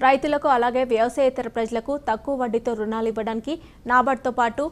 రైతులకు అలాగే వ్యవసాయేతర ప్రజలకు తక్కువ వడ్డీతో రుణాలు ఇవ్వడానికి నాబార్డ్తో పాటు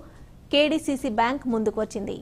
కేడీసీసీ బ్యాంక్ ముందుకు వచ్చింది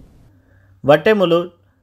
వట్టెములు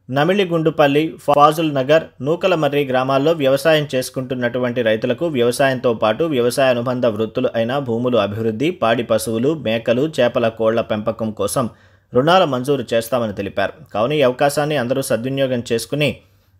నమిలిగుండుపల్లి ఫాజుల్ నగర్ నూకలమర్రి గ్రామాల్లో వ్యవసాయం చేసుకుంటున్నటువంటి రైతులకు వ్యవసాయంతో పాటు వ్యవసాయ అనుబంధ వృత్తులు అయిన భూములు అభివృద్ధి పాడి పశువులు మేకలు చేపల కోళ్ళ పెంపకం కోసం రుణాల మంజూరు చేస్తామని తెలిపారు. కావున ఈ అవకాశాన్ని అందరూ సద్వినియోగం చేసుకుని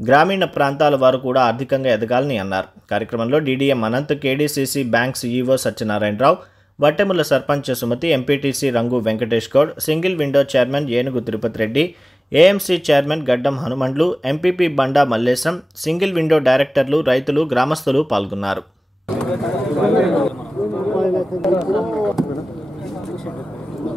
గ్రామీణ ప్రాంతాల వారు కూడా ఆర్థికంగా ఎదగాలని అన్నారు. కార్యక్రమంలో DDM Anant KDCC bank CEO Satyanarayanarao Vattemula sarpanch Sumathi MPTC Rangu Venkatesh Goud single window chairman Enugu Tirupati Reddy AMC chairman Gaddam Hanumandlu MPP Banda Mallesham single window డైరెక్టర్లు రైతులు గ్రామస్తులు పాల్గొన్నారు.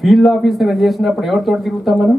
ఫీల్డ్ ఆఫీసర్ చేసినప్పుడు ఎవరితో తిరుగుతాం మనం?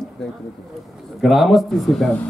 గ్రామస్థితి బ్యాంక్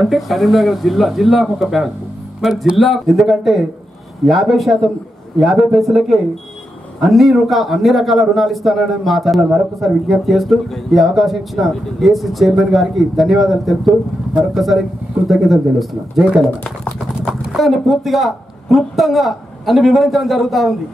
అంటే కరీంనగర్ జిల్లా జిల్లాకు ఒక బ్యాంక్. మరి జిల్లా ఎందుకంటే యాభై శాతం యాభై పైసలకి అన్ని రుక అన్ని రకాల రుణాలు ఇస్తానని మా తరలి మరొకసారి విజ్ఞప్తి చేస్తూ ఈ అవకాశం ఇచ్చిన ఏసీ చైర్మన్ గారికి ధన్యవాదాలు తెలుపుతూ మరొకసారి కృతజ్ఞతలు తెలుస్తున్నాను జై తెలంగాణ. దాన్ని పూర్తిగా క్లుప్తంగా అన్ని వివరించడం జరుగుతూ ఉంది.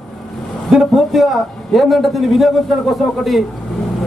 దీన్ని పూర్తిగా ఏంటంటే దీన్ని వినియోగించడం కోసం ఒకటి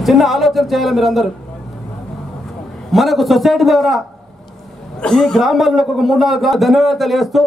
చిన్న ఆలోచన చేయాలి మీరందరూ. మనకు సొసైటీ ద్వారా ఈ గ్రామాల్లో ఒక మూడు నాలుగు ధన్యవాదాలు వేస్తూ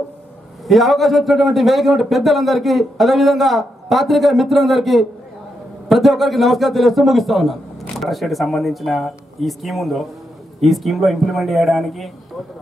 ఈ అవకాశం ఇచ్చినటువంటి వేదిక పెద్దలందరికీ అదేవిధంగా పాత్రికేయ మిత్రులందరికీ ప్రతి ఒక్కరికి నమస్కారం తెలియస్తూ ముగిస్తా ఉన్నాను. వాటర్ సంబంధించిన ఈ స్కీమ్ ఉందో ఈ స్కీమ్లో ఇంప్లిమెంట్ చేయడానికి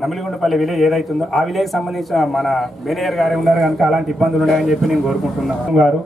నమిలిగుండపల్లి విలేజ్ ఏదైతుందో ఆ విలేజ్ సంబంధించిన మన మేనేజర్ గారే ఉన్నారు కనుక అలాంటి ఇబ్బందులు ఉన్నాయని చెప్పి నేను కోరుకుంటున్నాను గారు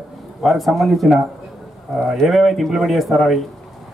వారికి సంబంధించిన ఏవేవైతే ఇంప్లిమెంట్ చేస్తారో అవి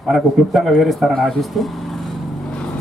మనకు క్లుప్తంగా వివరిస్తారని ఆశిస్తూ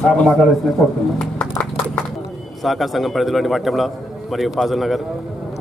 సార్ మాట్లాడాల్సిన కోరుతున్నాను. సహకార సంఘం పరిధిలోని వట్టెంల మరియు ఫాజల్ నగర్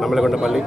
నమ్మలగొండపల్లి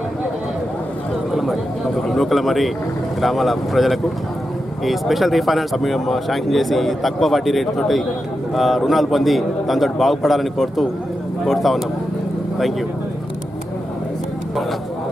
నూకలమరి గ్రామాల ప్రజలకు ఈ స్పెషల్ రీఫైనాన్స్ శాంక్షన్ చేసి తక్కువ వడ్డీ రేట్తో రుణాలు పొంది దాంతో బాగుపడాలని కోరుతూ కోరుతా ఉన్నాం. Thank you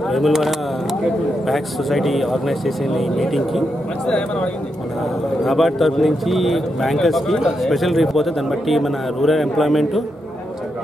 Vemulawada PACS society organise చేసిన ఈ మీటింగ్కి మన నాబార్డ్ తరఫు నుంచి బ్యాంకర్స్కి స్పెషల్ రీప్ పోతే దాన్ని బట్టి మన రూరల్ ఎంప్లాయ్మెంటు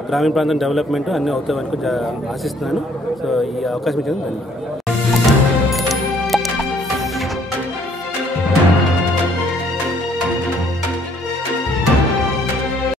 గ్రామీణ ప్రాంతం డెవలప్మెంట్ అన్నీ అవుతాయని ఆశిస్తున్నాను. సో ఈ అవకాశం ఇచ్చింది ధన్యవాదాలు.